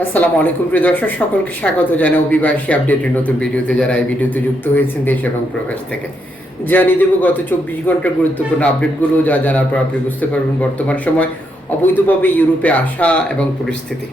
আসসালামু আলাইকুম প্রিয় দর্শক, সকলকে স্বাগত জানাই অভিবাসী আপডেটের নতুন ভিডিওতে। যারা এই ভিডিওতে যুক্ত হয়েছেন দেশ এবং প্রবাস থেকে, জানিয়ে দেবো গত চব্বিশ ঘণ্টার গুরুত্বপূর্ণ আপডেটগুলো যা জানার পর আপনি বুঝতে পারবেন বর্তমান সময় অবৈধভাবে ইউরোপে আসা এবং পরিস্থিতি,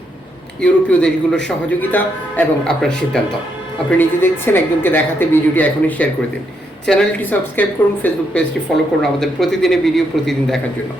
ইউরোপীয় দেশগুলোর সহযোগিতা এবং আপনার সিদ্ধান্ত। আপনি নিজে দেখছেন, একজনকে দেখাতে ভিডিওটি এখনই শেয়ার করে দিন। চ্যানেলটি সাবস্ক্রাইব করুন ফেসবুক পেজটি ফলো করুন আমাদের প্রতিদিনের ভিডিও প্রতিদিন দেখার জন্য।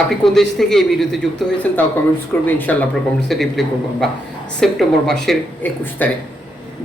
আপনি কোন দেশ থেকে এই ভিডিওতে যুক্ত হয়েছেন তাও কমেন্টস করবেন ইনশাল্লাহ আপনার কমেন্টসে রিপ্লাই করব বা সেপ্টেম্বর মাসের একুশ তারিখ।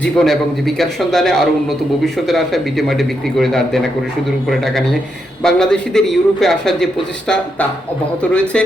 জীবন এবং জীবিকার সন্ধানে আরও উন্নত ভবিষ্যতের আশায় বিটে মাঠে বিক্রি করে দাঁড় দেনা করে সুদূর উপরে টাকা নিয়ে বাংলাদেশিদের ইউরোপে আসার যে প্রচেষ্টা, তা অব্যাহত রয়েছে।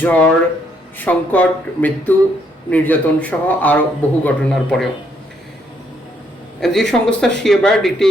ঝড় সংকট, মৃত্যু, নির্যাতন সহ আরও বহু ঘটনার পরেও। যে সংস্থা শিয়েবার্ড একটি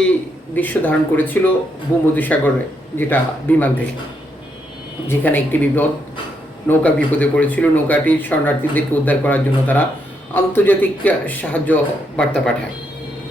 দৃশ্য ধারণ করেছিল ভূমধ্যসাগরে যেটা বিমান থেকে। যেখানে একটি বিপদ, নৌকা বিপদে পড়েছিল। নৌকাটি শরণার্থীদেরকে উদ্ধার করার জন্য তারা আন্তর্জাতিক সাহায্য বার্তা পাঠায়।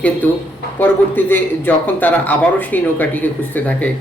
কিন্তু পরবর্তীতে যখন তারা আবারও সেই নৌকাটিকে খুঁজতে থাকে,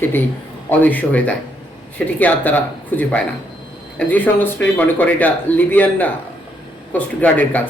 সেটি অদৃশ্য হয়ে যায়। সেটিকে আর তারা খুঁজে পায় না। যে সংস্থাটি মনে করে এটা লিবিয়ান কোস্টগার্ডের কাজ,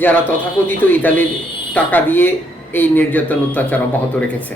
যারা তথাকথিত ইতালির টাকা দিয়ে এই নির্যাতন অত্যাচার অব্যাহত রেখেছে।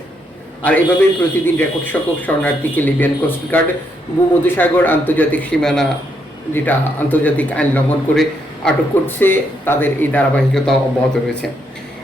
আর এভাবেই প্রতিদিন রেকর্ড সংখ্যক শরণার্থীকে লিবিয়ান কোস্টগার্ড ভূমধ্যসাগর, আন্তর্জাতিক সীমানা যেটা আন্তর্জাতিক আইন লঙ্ঘন করে আটক করছে, তাদের এই ধারাবাহিকতা অব্যাহত রয়েছে।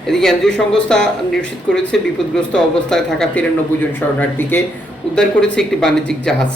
এদিকে এনজিও সংস্থা নিশ্চিত করেছে, বিপদগ্রস্ত অবস্থায় থাকা তিরানব্বই জন শরণার্থীকে উদ্ধার করেছে একটি বাণিজ্যিক জাহাজ।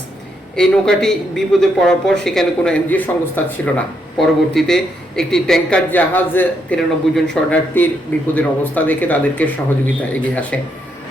এই নৌকাটি বিপদে পড়ার পর সেখানে কোনো এনজিও সংস্থা ছিল না। পরবর্তীতে একটি ট্যাঙ্কার জাহাজ তিরানব্বই জন শরণার্থীর বিপদের অবস্থা দেখে তাদেরকে সহযোগিতা এগিয়ে আসে।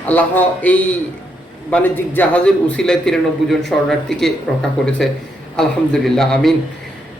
আল্লাহ এই বাণিজ্যিক জাহাজের উসিলায় তিরানব্বই জন শরণার্থীকে রক্ষা করেছে। আলহামদুলিল্লাহ, আমিন।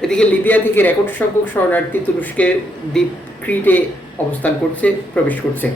এদিকে লিবিয়া থেকে রেকর্ড সংখ্যক শরণার্থী তুরস্কের দ্বীপ ক্রিটে অবস্থান করছে, প্রবেশ করছে।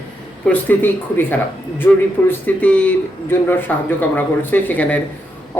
পরিস্থিতি খুবই খারাপ। জরুরি পরিস্থিতির জন্য সাহায্য কামনা করেছে সেখানের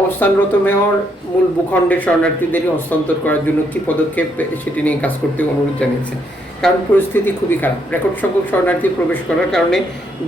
অবস্থানরত মেয়র। মূল ভূখণ্ডের শরণার্থীদেরই হস্তান্তর করার জন্য কী পদক্ষেপ সেটি নিয়ে কাজ করতে অনুরোধ জানিয়েছে। কারণ পরিস্থিতি খুবই খারাপ। রেকর্ড সংখ্যক শরণার্থী প্রবেশ করার কারণে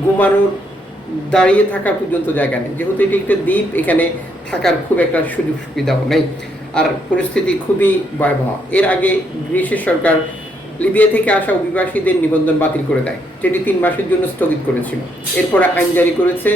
ঘুমানোর দাঁড়িয়ে থাকা পর্যন্ত জায়গা নেই। যেহেতু এটি একটা দ্বীপ, এখানে থাকার খুব একটা সুযোগ সুবিধাও নেই। আর পরিস্থিতি খুবই ভয়াবহ। এর আগে গ্রিসের সরকার লিবিয়া থেকে আসা অভিবাসীদের নিবন্ধন বাতিল করে দেয়, যেটি তিন মাসের জন্য স্থগিত করেছিল। এরপরে আইন জারি করেছে,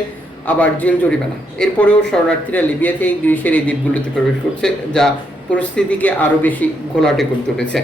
আবার জেল জরিমানা। এরপরেও শরণার্থীরা লিবিয়া থেকে গ্রিসের এই দ্বীপগুলোতে প্রবেশ করছে, যা পরিস্থিতিকে আরও বেশি ঘোলাটে করে তুলেছে।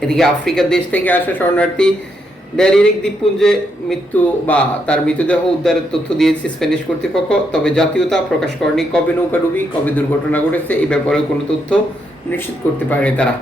এদিকে আফ্রিকার দেশ থেকে আসা শরণার্থী ড্যারিরিক দ্বীপপুঞ্জে মৃত্যু বা তার মৃতদেহ উদ্ধারের তথ্য দিয়েছে স্প্যানিশ কর্তৃপক্ষ, তবে জাতীয়তা প্রকাশ করেনি কবে নৌকা ডুবি, কবে দুর্ঘটনা ঘটেছে এই ব্যাপারে কোনো তথ্য নিশ্চিত করতে পারেনি তারা।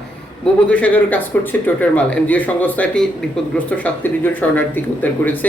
ভূমধ্যসাগরে কাজ করছে টোটার মাল। এনজিও সংস্থাটি বিপদগ্রস্ত সাতত্রিশ জন শরণার্থীকে উদ্ধার করেছে।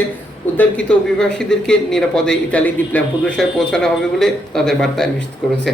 উদ্ধারকৃত অভিবাসীদেরকে নিরাপদে ইটালি দ্বীপ ল্যাম্পুদোসায় পৌঁছানো হবে বলে তাদের বার্তায় নিশ্চিত করেছে।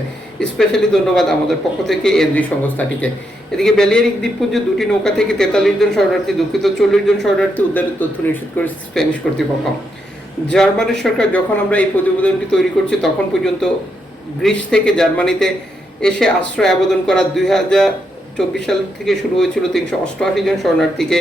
স্পেশালি ধন্যবাদ আমাদের পক্ষ থেকে এনজিও সংস্থাটিকে। এদিকে বেলিয়ারিক দ্বীপপুঞ্জে দুটি নৌকা থেকে তেতাল্লিশ জন শরণার্থী, দুঃখিত চল্লিশ জন শরণার্থী উদ্ধারের তথ্য নিশ্চিত করেছে স্প্যানিশ কর্তৃপক্ষ। জার্মানির সরকার যখন আমরা এই প্রতিবেদনটি তৈরি করছি, তখন পর্যন্ত গ্রিস থেকে জার্মানিতে এসে আশ্রয় আবেদন করা দুই হাজার চব্বিশ সাল থেকে শুরু হয়েছিল তিনশো অষ্টআশি জন শরণার্থীকে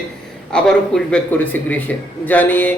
আবারও পুশব্যাক করেছে গ্রিসে যা নিয়ে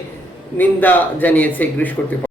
নিন্দা জানিয়েছে গ্রিস কর্তৃপক্ষ।